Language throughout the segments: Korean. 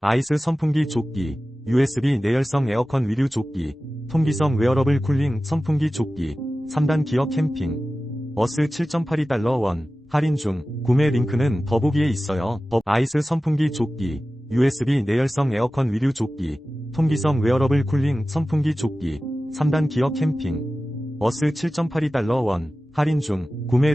아이스 선풍기 조끼, USB 내열성 에어컨 위류 조끼, 통기성 웨어러블 쿨링 선풍기 조끼, 3단 기어 캠핑. 어스 7.82달러 원, 할인 중, 구매 링크는 더보기에 있어요. 더 아이스 선풍기 조끼, USB 내열성 에어컨 위류 조끼, 통기성 웨어러블 쿨링 선풍기 조끼, 3단 기어 캠핑. 어스 7.82달러 원, 할인 중, 구매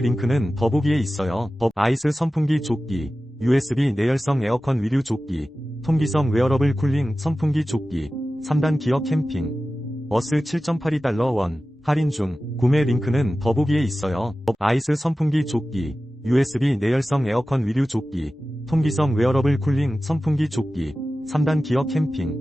링크는 더보기에 있어요. 더 아이스 선풍기 조끼, USB 내열성 에어컨 위류 조끼, 통기성 웨어러블 쿨링 선풍기 조끼, 3단 기어 캠핑. 어스 7.82달러 원, 할인 중, 구매 링크는 더보기에 있어요. 더 아이스 선풍기 조끼, USB 내열성 에어컨 위류 조끼, 통기성 웨어러블 쿨링 선풍기 조끼, 3단 기어 캠핑.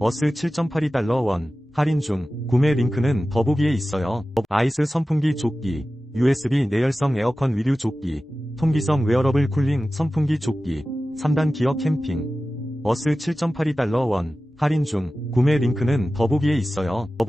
어스 7.82달러 원, 할인 중, 구매 링크는 더보기에 있어요. 더 아이스 선풍기 조끼, USB 내열성 에어컨 위류 조끼, 통기성 웨어러블 쿨링 선풍기 조끼, 3단 기어 캠핑. 어스 7.82달러 원, 할인 중, 구매 링크는 더보기에 있어요. 더